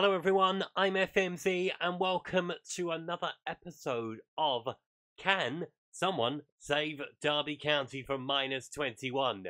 Hello everyone, I'm FMZ and welcome to another episode of Can Someone Save Derby County from minus 21?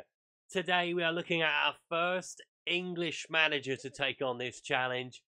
Today we are looking at our first English manager to take on this challenge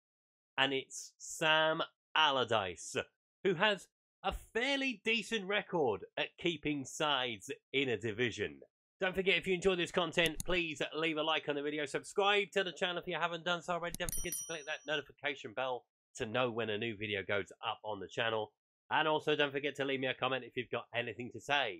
and it's Sam Allardyce, who has a fairly decent record at keeping sides in a division. Don't forget, if you enjoy this content, please leave a like on the video. Subscribe to the channel if you haven't done so already. Don't forget to click that notification bell to know when a new video goes up on the channel. And also, don't forget to leave me a comment if you've got anything to say.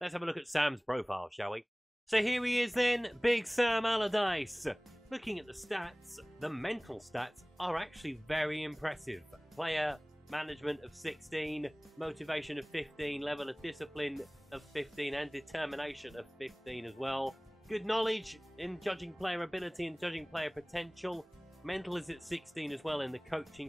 Let's have a look at Sam's profile, shall we? So here he is then, Big Sam Allardyce. Looking at the stats, the mental stats are actually very impressive. Player management of 16, motivation of 15, level of discipline of 15, and determination of 15 as well. Good knowledge in judging player ability and judging player potential. Mental is at 16 as well in the coaching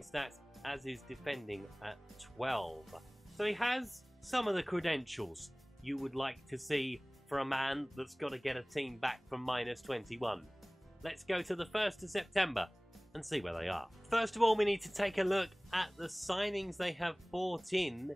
stats, as is defending at 12. So he has some of the credentials you would like to see for a man that's got to get a team back from minus 21. Let's go to the 1st of September and see where they are. First of all, we need to take a look at the signings they have bought in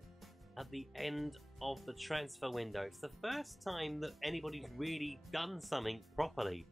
at the end of the transfer window. It's the first time that anybody's really done something properly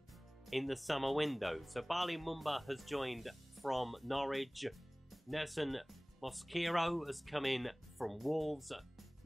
in the summer window. So Bali Mumba has joined from Norwich. Nelson Mosquero has come in from Wolves.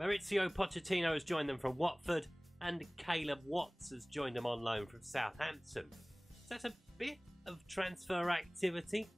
Maurizio Pochettino has joined them from Watford. And Caleb Watts has joined them on loan from Southampton. So that's a bit of transfer activity.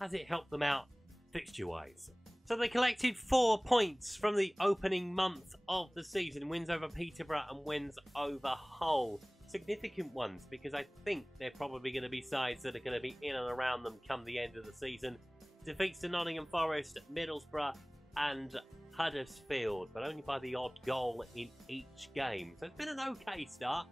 Has it helped them out fixture-wise? So they collected four points from the opening month of the season. Wins over Peterborough and wins over Hull. Significant ones because I think they're probably going to be sides that are going to be in and around them come the end of the season. Defeats to Nottingham Forest, Middlesbrough and Huddersfield, but only by the odd goal in each game. So it's been an okay start.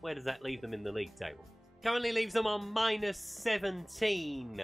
Where does that leave them in the league table? Currently leaves them on minus 17.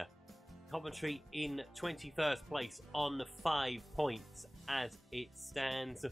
Coventry in 21st place on 5 points as it stands.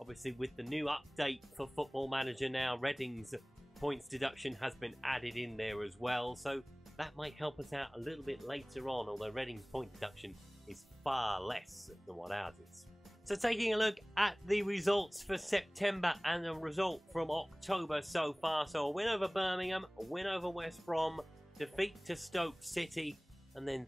Obviously, with the new update for Football Manager now, Reading's points deduction has been added in there as well. So that might help us out a little bit later on, although Reading's point deduction is far less than what ours is. So taking a look at the results for September and the result from October so far. So a win over Birmingham, a win over West Brom, defeat to Stoke City, and then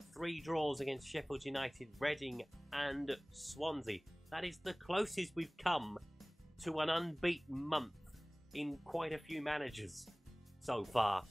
three draws against Sheffield United, Reading and Swansea. That is the closest we've come to an unbeaten month in quite a few managers so far.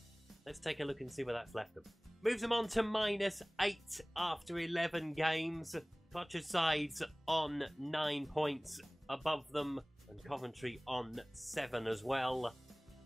Let's take a look and see where that's left them. Moves them on to minus 8 after 11 games. Clutcher sides on nine points above them, and Coventry on seven as well.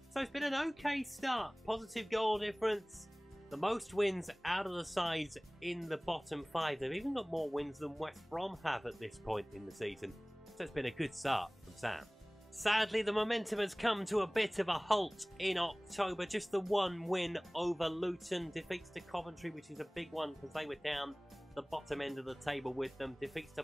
So it's been an okay start. Positive goal difference. The most wins out of the sides in the bottom five. They've even got more wins than West Brom have at this point in the season. So it's been a good start from Sam. Sadly, the momentum has come to a bit of a halt in October. Just the one win over Luton defeats to Coventry, which is a big one because they were down the bottom end of the table with them. Defeats to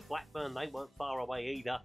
Blackburn, they weren't far away either.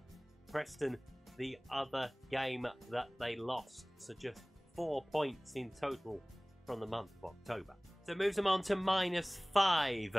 Preston, the other game that they lost. So just four points in total from the month of October. So it moves them on to minus five.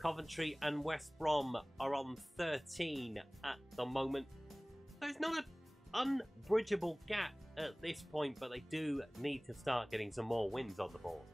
Coventry and West Brom are on 13 at the moment. So it's not an unbridgeable gap at this point, but they do need to start getting some more wins on the board.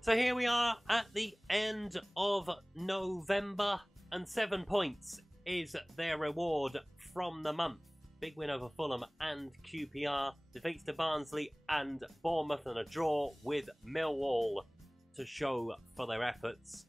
So here we are at the end of November, and seven points is their reward from the month. Big win over Fulham and QPR, defeats to Barnsley and Bournemouth, and a draw with Millwall to show for their efforts.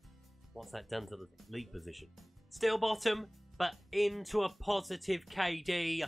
What's that done to the league position? Still bottom, but into a positive KD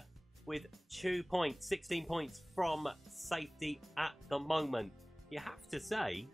with two points, 16 points from safety at the moment. You have to say,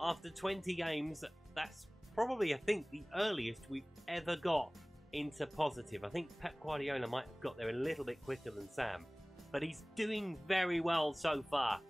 after 20 games, that's probably, I think, the earliest we've ever got into positive. I think Pep Guardiola might have got there a little bit quicker than Sam, but he's doing very well so far.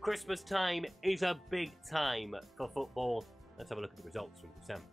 Christmas time is a big time for football. Let's have a look at the results from December.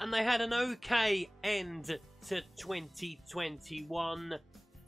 And they had an okay end to 2021.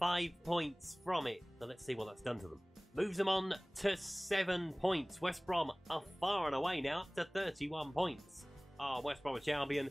Five points from it. So let's see what that's done to them moves them on to seven points. West Brom are far and away now up to 31 points. Our West Bromwich Albion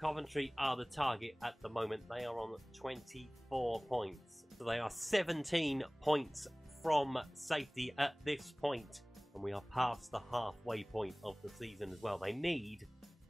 Coventry are the target at the moment. They are on 24 points. So they are 17 points from safety at this point, and we are past the halfway point of the season as well. They need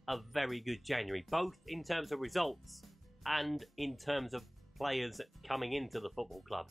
a very good January, both in terms of results and in terms of players coming into the football club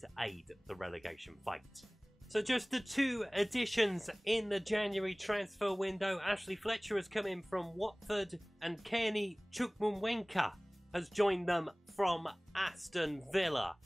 to aid the relegation fight. So just the two additions in the January transfer window. Ashley Fletcher has come in from Watford and Carney Chukwuemeka has joined them from Aston Villa.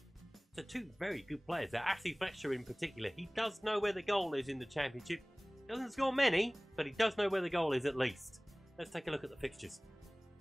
So two very good players. Ashley Fletcher in particular. He does know where the goal is in the championship. Doesn't score many, but he does know where the goal is at least. Let's take a look at the fixtures.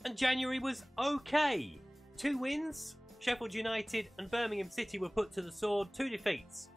And January was okay. Two wins. Sheffield United and Birmingham City were put to the sword. Two defeats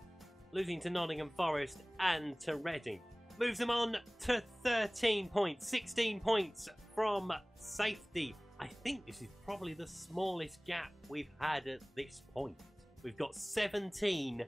losing to Nottingham Forest and to Reading. Moves them on to 13 points, 16 points from safety. I think this is probably the smallest gap we've had at this point. We've got 17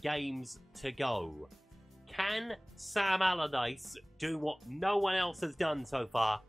games to go. Can Sam Allardyce do what no one else has done so far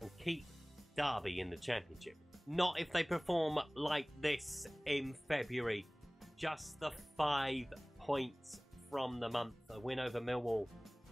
and keep Derby in the championship? Not if they perform like this in February. Just the five points from the month. A win over Millwall,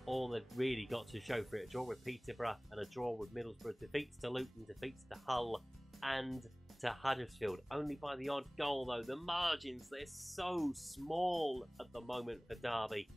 all they've really got to show for it. A draw with Peterborough and a draw with Middlesbrough. Defeats to Luton, defeats to Hull and to Huddersfield. Only by the odd goal though. The margins, they're so small at the moment for Derby.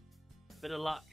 Bit of luck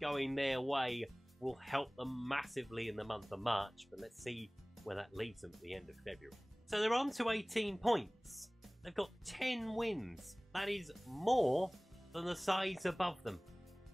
going their way will help them massively in the month of March. But let's see where that leaves them at the end of February. So they're on to 18 points. They've got 10 wins. That is more than the sides above them.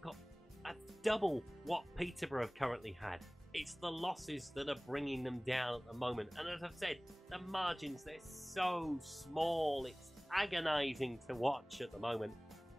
Got a double what Peterborough have currently had. It's the losses that are bringing them down at the moment. And as I've said, the margins, they're so small. It's agonising to watch at the moment.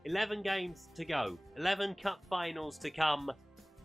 11 games to go. 11 cup finals to come.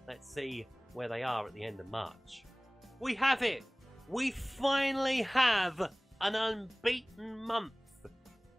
Let's see where they are at the end of March. We have it! We finally have an unbeaten month.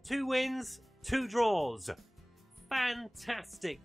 Two wins, two draws fantastic.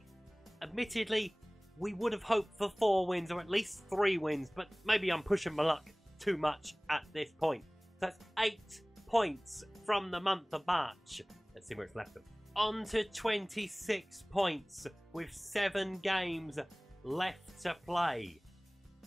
Admittedly, we would have hoped for four wins or at least three wins, but maybe I'm pushing my luck too much at this point. That's eight points from the month of March. Let's see where it's left them. On to 26 points with seven games left to play.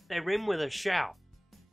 They're in with a shout.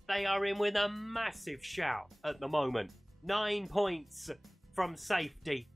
They are in with a massive shout at the moment. Nine points from safety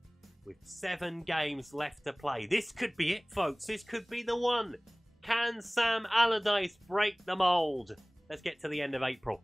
with seven games left to play. This could be it, folks. This could be the one. Can Sam Allardyce break the mould? Let's get to the end of April.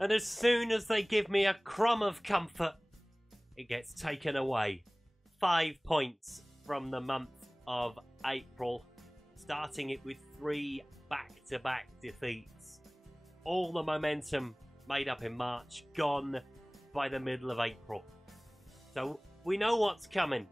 And as soon as they give me a crumb of comfort, it gets taken away. Five points from the month of April, starting it with three back-to-back -back defeats. All the momentum made up in March, gone by the middle of April. So we know what's coming.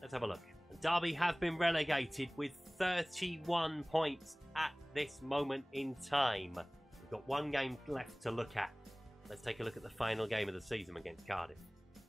Let's have a look. Derby have been relegated with 31 points at this moment in time. We've got one game left to look at. Let's take a look at the final game of the season against Cardiff,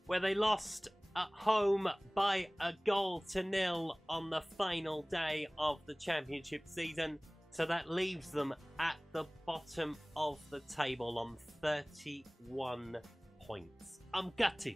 where they lost at home by a goal to nil on the final day of the championship season. So that leaves them at the bottom of the table on 31 points. I'm gutted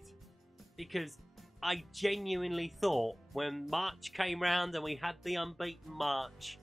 because I genuinely thought when March came round and we had the unbeaten March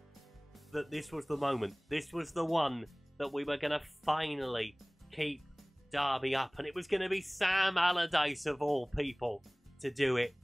that this was the moment. This was the one that we were going to finally keep Derby up. And it was going to be Sam Allardyce, of all people, to do it.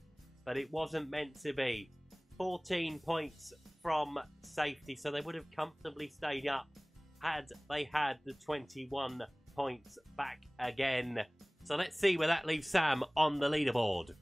But it wasn't meant to be. 14 points from safety, so they would have comfortably stayed up had they had the 21 points back again. So let's see where that leaves Sam on the leaderboard.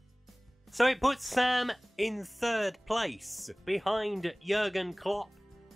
So it puts Sam in third place, behind Jurgen Klopp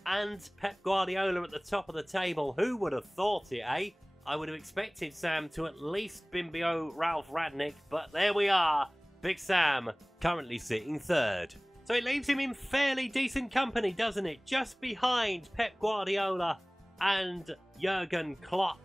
and Pep Guardiola at the top of the table. Who would have thought it, eh? I would have expected Sam to at least bimbio Ralf Rangnick, but there we are. Big Sam currently sitting third. So it leaves him in fairly decent company, doesn't it? Just behind Pep Guardiola and Jurgen Klopp.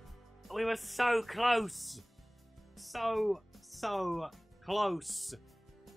We were so close. So, so close.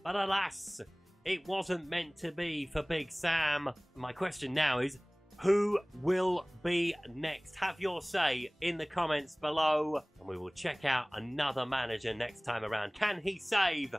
But alas, it wasn't meant to be for Big Sam. My question now is, who will be next? Have your say in the comments below, and we will check out another manager next time around. Can he save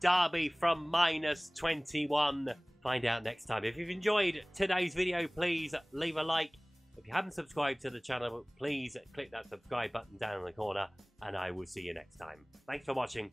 Derby from minus 21? Find out next time. If you've enjoyed today's video, please leave a like. If you haven't subscribed to the channel, please click that subscribe button down in the corner, and I will see you next time. Thanks for watching.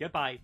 Goodbye.